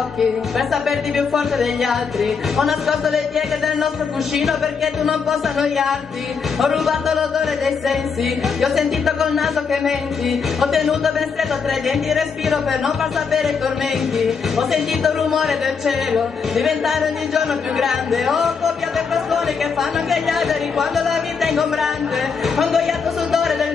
occhi per saperti più forte degli altri. Ho nascosto le pieghe del nostro cuscino perché tu non possa annoiarti. Ho rubato l'odore dei sensi, ti ho sentito col naso che menti. Ho tenuto ben stretto tra i denti il respiro per non far sapere i tormenti. Ho sentito il rumore del cielo diventare ogni giorno più grande. Ho copiato i frasconi che fanno anche gli alberi quando la vita è ingombrante. Ho ingoiato sudore del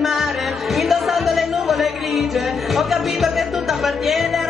mare, indossando le nuvole grigie. Ho capito che tutto appartiene, il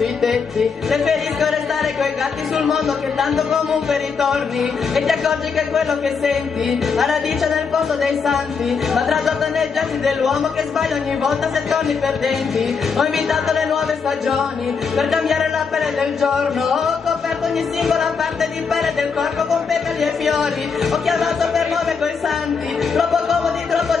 tetti. Preferisco restare coi gatti sul mondo che tanto comunque ritorni. E ti accorgi che quello che senti, la radice nel posto dei santi, va tradotto nei gesti dell'uomo che sbaglia ogni volta se torni perdenti. Ho invitato le nuove stagioni per cambiare la pelle del giorno. Ho coperto ogni singola parte di pelle del corpo con petali e fiori. Ho chiamato per nome coi santi, troppo comodi, troppo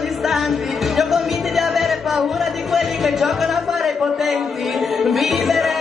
distanti. Li ho convinti di avere paura di quelli che giocano a fare i potenti. Vivere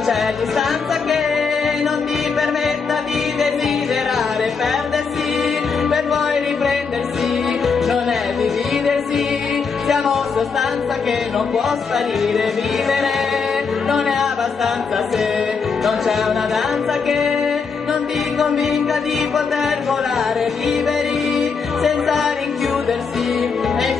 non c'è distanza che non ti permetta di desiderare, perdersi per poi riprendersi. Non è dividersi, siamo sostanza che non può sparire. Vivere non è abbastanza se non c'è una danza che non ti convinca di poter volare liberi senza rinchiudersi e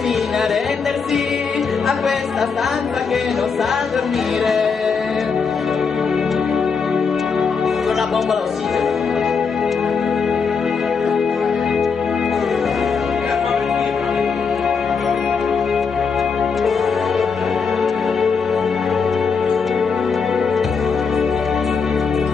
fino a rendersi a questa stanza che non sa dormire. Bomba d'ossigeno.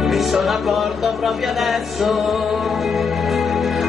Mi sono accorto proprio adesso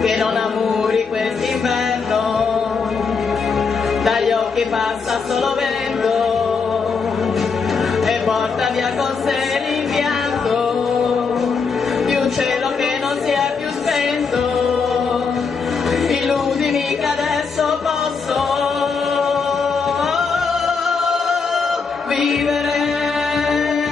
che non amuri quest'inverno, dagli occhi passa solo vento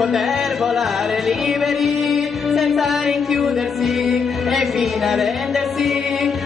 poter volare liberi senza rinchiudersi e fino a rendersi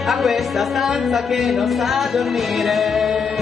a questa stanza che non sa dormire,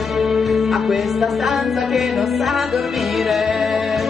a questa stanza che non sa dormire,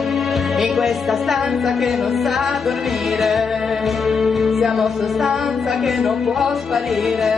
in questa stanza che non sa dormire, siamo sostanza che non può sparire.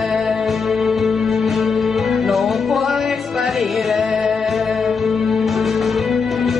Non puoi sparire,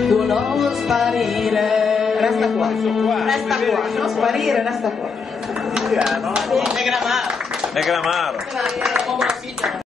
tu non sparire, resta qua, resta qua, non sparire, resta qua. Negramaro. Reclamaram.